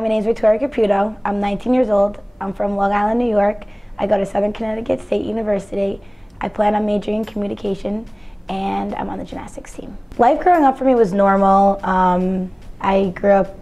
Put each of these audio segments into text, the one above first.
my name is Victoria Caputo. I'm 19 years old. I'm from Long Island, New York. I go to Southern Connecticut State University. I plan on majoring in communication, and I'm on the gymnastics team. Life growing up for me was normal. Um, I grew up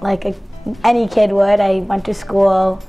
like a, any kid would. I went to school.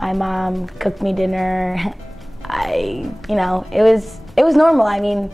My mom cooked me dinner. I, you know, it was it was normal. I mean,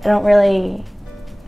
I don't really,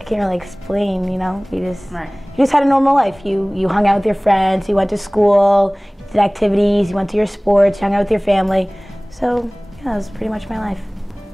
I can't really explain. You know, you just Right. you just had a normal life. You you hung out with your friends. You went to school. You did activities. You went to your sports. You hung out with your family. So yeah, that was pretty much my life.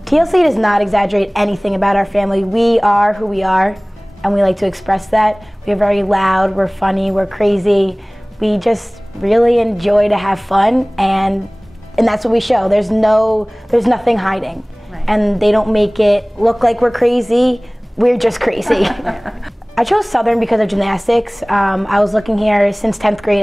TLC does not exaggerate anything about our family. We are who we are, and we like to express that. We're very loud. We're funny. We're crazy. We just really enjoy to have fun, and and that's what we show. There's no, there's nothing hiding, Right. and they don't make it look like we're crazy. We're just crazy. I chose Southern because of gymnastics. Um, I was looking here since 10th grade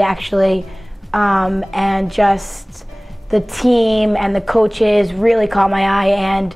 actually, um, and just the team and the coaches really caught my eye. And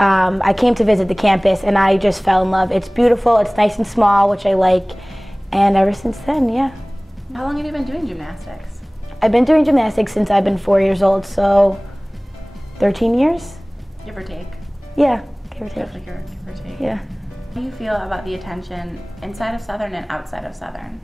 um, I came to visit the campus, and I just fell in love. It's beautiful. It's nice and small, which I like. And ever since then, yeah, How long have you been doing gymnastics? I've been doing gymnastics since I've been four years old. So, 13 years. Give or take. Yeah, give or take. Give or, give or take. Yeah. Do you feel about the attention inside of Southern and outside of Southern?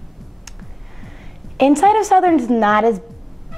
Inside of Southern's not as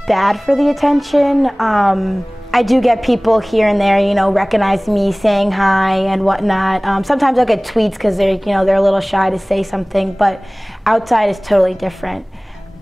bad for the attention. Um, I do get people here and there, you know, recognize me, saying hi and whatnot. Um, sometimes I'll get tweets because they're, you know, they're a little shy to say something. But outside is totally different.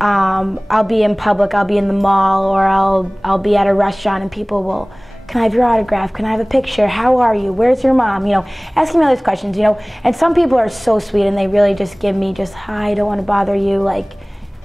Um, I'll be in public, I'll be in the mall, or I'll I'll be at a restaurant, and people will, can I have your autograph? Can I have a picture? How are you? Where's your mom? You know, asking me all these questions. You know, and some people are so sweet, and they really just give me just hi, I don't want to bother you, like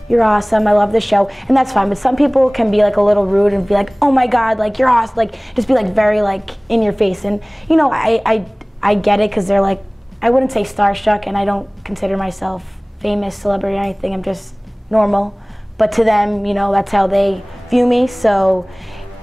you're awesome, I love the show, and that's fine. But some people can be like a little rude and be like, oh my god, like you're awesome, like just be like very like in your face. And you know, I I, I get it because they're like, I wouldn't say starstruck, and I don't consider myself famous, celebrity, or anything. I'm just normal. But to them, you know, that's how they view me. So.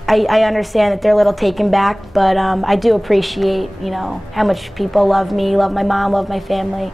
I, I understand that they're a little taken back, but um, I do appreciate, you know, how much people love me, love my mom, love my family.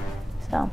So.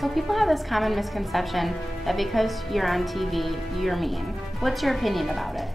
So people have this common misconception that because you're on TV, you're mean. What's your opinion about it?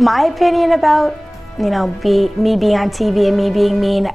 my opinion about you know be me being on TV and me being mean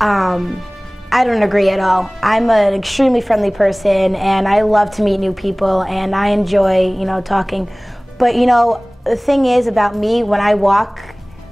um, I don't agree at all. I'm an extremely friendly person and I love to meet new people and I enjoy, you know, talking. But you know, the thing is about me when I walk,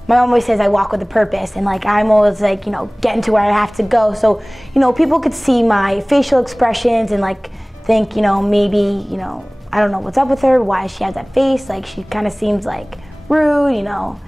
my mom always says I walk with a purpose and like I'm always like, you know, getting to where I have to go. So, you know, people could see my facial expressions and like think, you know, maybe, you know, I don't know what's up with her, why she has that face, like she kind of seems like rude, you know.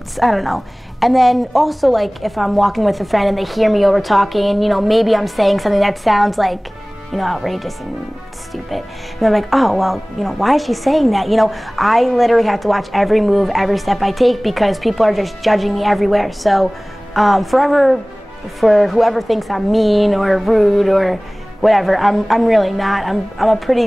It's, I don't know. And then also like if I'm walking with a friend and they hear me over talking and you know maybe I'm saying something that sounds like you know outrageous and stupid and they're like oh well you know why is she saying that you know I literally have to watch every move every step I take because people are just judging me everywhere so um, forever for whoever thinks I'm mean or rude or whatever I'm, I'm really not I'm, I'm a pretty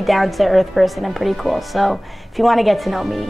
down to earth person I'm pretty cool so if you want to get to know me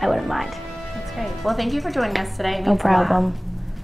I wouldn't mind That's great. Well, thank you for joining us today. No means a lot. problem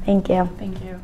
thank you Thank you.